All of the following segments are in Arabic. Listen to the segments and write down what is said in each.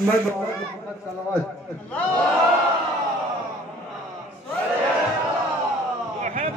محمد وعلى محمد صلوات محمد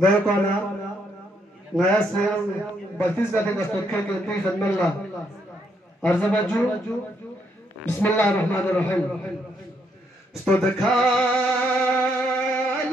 ذلكنا ويسهم محمد دستكيك يطيف بسم الله الرحمن الرحيم استدكان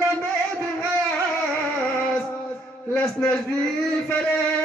لمدغاس لسنا جديد فريق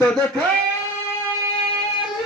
صدقا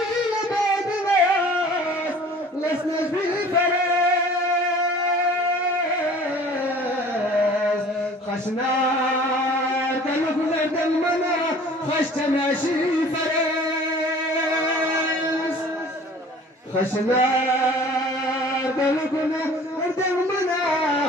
لبعضنا لسنا في فراس خشناك لغنا دمنا خشتنا شي فراس خشناك لغنا دمنا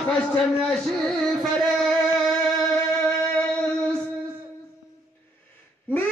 خشتنا شي فراس Me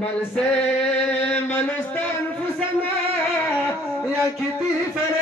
मनसे मनुस्तान फसमा या किथे फर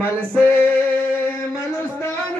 मन से मनुस्तान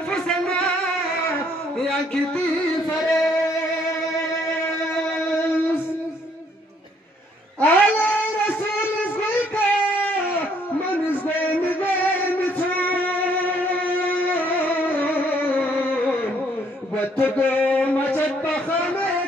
ملا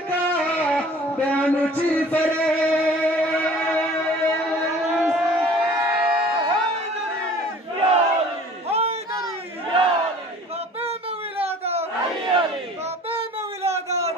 گا بابے میں ملا گا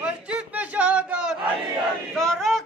مسجد پیشہ گلیا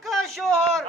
کا شہر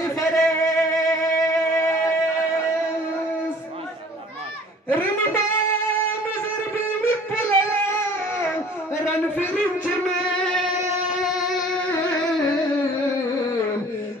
ben فرمتمن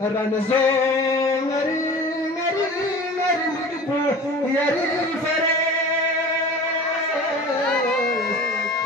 رنزوری مری مری مگپو یری فرست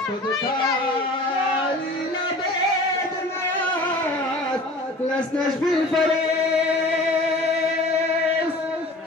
سودتاری نبیدنات لسنش بالفرست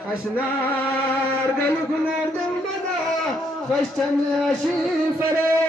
خشنار قلق نردم بدا خشتم لاشی فرست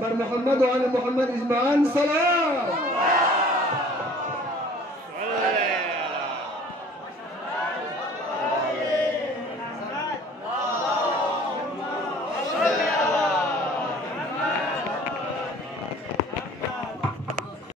بر محمد و آل محمد اجمعان سلام